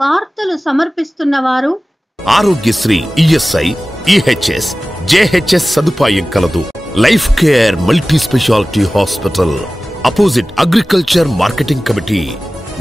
వార్తలు సమర్పిస్తున్న వారు ఆరోగ్యశ్రీ ఈఎస్ఐ ఈహెచ్ఎస్ జేహెచ్ఎస్ సదుపాయం కలదు. Life care multi speciality hospital opposite agriculture marketing committee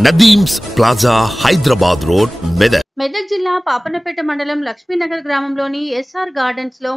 Nadeem's plaza Hyderabad road Medak Medak జిల్లా పాపనపేట మండలం లక్ష్మీనగర్ గ్రామంలోని ఎస్ఆర్ గార్డెన్స్లో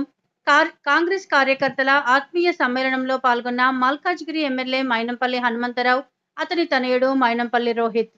కాంగ్రెస్ కార్యకర్తల ఆత్మీయ సమ్మేళనంలో పాల్గొన్న మల్కాజ్గిరి ఎమ్మెల్యే మైనంపల్లి హనుమంతరావు అతని తనయుడు మైనంపల్లి రోహిత్.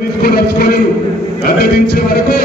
తీసుకొని గద్దెదించే వరకు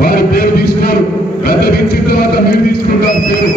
వారి పేరు తీసుకోరు గద్దెదించిన తర్వాత మీరు తీసుకుంటారు పేరు.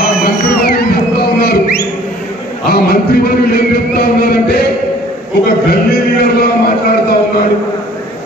ఆ మంత్రి మంత్రివర్యులు చెప్తా ఉన్నారు. ఆ మంత్రి మంత్రివర్యులు ఏం చెప్తా ఉన్నారంటే ఒక గల్లీ లీడర్ లా మాట్లాడుతా ఉన్నాడు.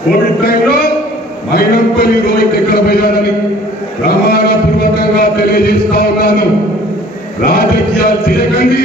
కోవిడ్ టైంలో మైనంపల్లి రోహిత్ ఎక్కడ పోయాడని ప్రమాణ పూర్వకంగా తెలియజేస్తా ఉన్నాను. రాజకీయాలు చేయకండి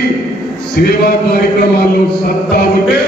సేవా కార్యక్రమాల్లో సత్తా ఉంటే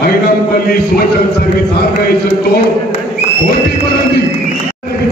మైనంపల్లి సోషల్ సర్వీస్ ఆర్గనైజేషన్తో పోటీ పడండి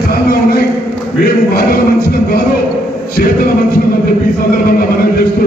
చాలా ఉన్నాయి. మేము మాటల మనుషులం కాదు చేతల మనుషులం అని చెప్పి ఈ సందర్భంగా మనం చేస్తూ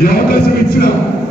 ఈ అవకాశం ఇచ్చిన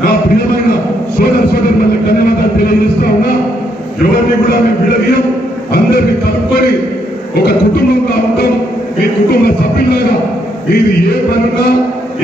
నా ప్రియమైన సోదర సోదరు మళ్ళీ ధన్యవాదాలు తెలియజేస్తా ఉన్నా. ఎవరిని కూడా మేము విడదీయం. అందరినీ కలుపుకొని ఒక కుటుంబంగా ఉంటాం. మీ కుటుంబ సభ్యులాగా మీరు ఏ పనున్నా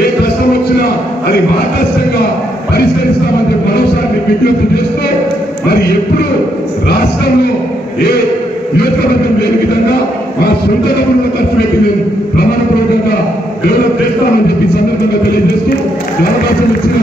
ఏ కష్టం వచ్చినా అది మా కష్టంగా పరిష్కరిస్తామని చెప్పి మరోసారి విజ్ఞప్తి చేస్తూ మరి ఎప్పుడు రాష్ట్రంలో ఏ నియోజకవర్గం లేని విధంగా మా సొంత డబ్బులను ఖర్చు పెట్టి మేము ప్రమాణపూర్వకంగా డెవలప్ చేస్తామని చెప్పి సందర్భంగా తెలియజేస్తూ ఈ అవకాశం ఇచ్చిన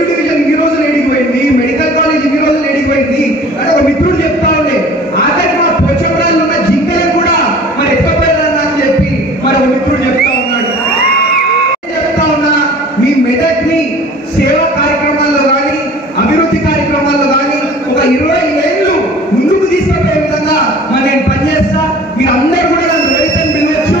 సేవా కార్యక్రమాల్లో కానీ అభివృద్ధి కార్యక్రమాల్లో కానీ ఒక ఇరవై ఏళ్ళు ముందుకు తీసుకుపోయే విధంగా మరి నేను పనిచేస్తా. మీరు అందరూ కూడా నన్ను రైతులు పిలవచ్చు.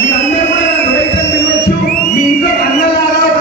మీరు కూడా నన్ను రోహిత్ పిలవచ్చు. మీ ఇంట్లో అన్నలాగా ఒక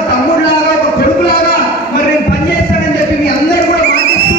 ఒక కొడుకులాగా మరి నేను పనిచేస్తానని చెప్పి మీ అందరూ కూడా మాటిస్తూ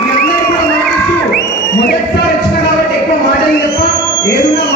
మీ అందరూ కూడా మాటిస్తూ మొదటిసారి వచ్చిన కాబట్టి ఎక్కువ మాటలు తప్ప ఏదున్నా